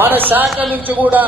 మన శాఖ నుంచి కూడా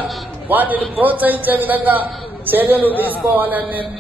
వాటిని ప్రోత్సహించే విధంగా చర్యలు తీసుకోవాలని నేను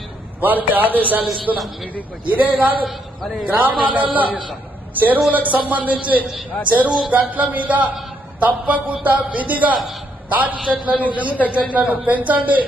వారికి ఆదేశాలు ఇస్తున్నా. ఇదే కాదు గ్రామాలలో చెరువులకు సంబంధించి చెరువు గట్ల మీద తప్పకుండా విధిగా తాటి చెట్లను ఈత చెట్లను పెంచండి.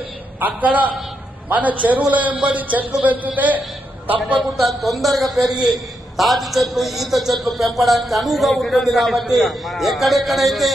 అక్కడ మన చెరువుల వెంబడి చెట్లు పెంచితే తప్పకుండా తొందరగా పెరిగి తాటి చెట్లు ఈత చెట్లు పెంపడానికి అనువుగా ఉంటుంది కాబట్టి ఎక్కడెక్కడైతే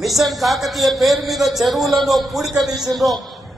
మిషన్ కాకతీయ పేరు మీద చెరువులను పూడిక తీసిండ్రో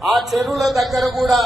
ఆ చెరువుల దగ్గర కూడా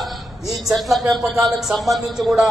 ఈ చెట్ల పెంపకాలకు సంబంధించి కూడా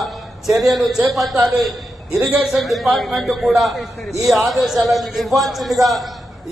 చర్యలు చేపట్టాలి. ఇరిగేషన్ డిపార్ట్మెంట్ కూడా ఈ ఆదేశాలను ఇవ్వాల్సిందిగా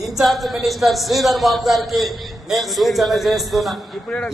ఇన్ఛార్జ్ మినిస్టర్ శ్రీధర్ బాబు గారికి నేను సూచన చేస్తున్నా.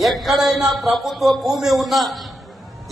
ఎక్కడైనా ప్రభుత్వ భూమి ఉన్నా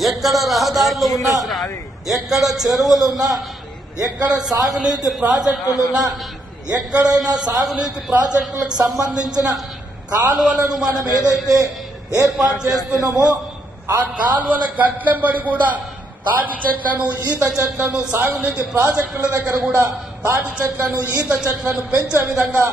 ఎక్కడ రహదారులు ఉన్నా ఎక్కడ చెరువులు ఉన్నా ఎక్కడ సాగునీటి ప్రాజెక్టులు ఉన్నా ఎక్కడైనా సాగునీటి ప్రాజెక్టులకు సంబంధించిన కాలువలను మనం ఏదైతే ఏర్పాటు చేస్తున్నామో ఆ కాలువల గట్లెంబడి కూడా తాటి చెట్లను ఈత చెట్లను సాగునీటి ప్రాజెక్టుల దగ్గర కూడా తాటి చెట్లను ఈత చెట్లను పెంచే విధంగా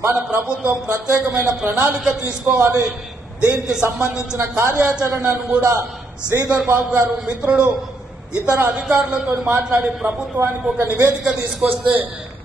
మన ప్రభుత్వం ప్రత్యేకమైన ప్రణాళిక తీసుకోవాలి. దీనికి సంబంధించిన కార్యాచరణను కూడా శ్రీధర్ బాబు గారు మిత్రుడు ఇతర అధికారులతో మాట్లాడి ప్రభుత్వానికి ఒక నివేదిక తీసుకొస్తే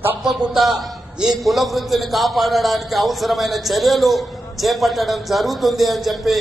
తప్పకుండా ఈ కుల వృత్తిని కాపాడడానికి అవసరమైన చర్యలు చేపట్టడం జరుగుతుంది అని చెప్పి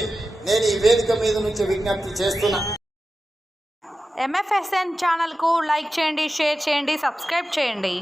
నేను ఈ వేదిక మీద నుంచి విజ్ఞప్తి చేస్తున్నా. ఎంఎఫ్ఎస్ఎన్ ఛానల్కు లైక్ చేయండి షేర్ చేయండి సబ్స్క్రైబ్ చేయండి.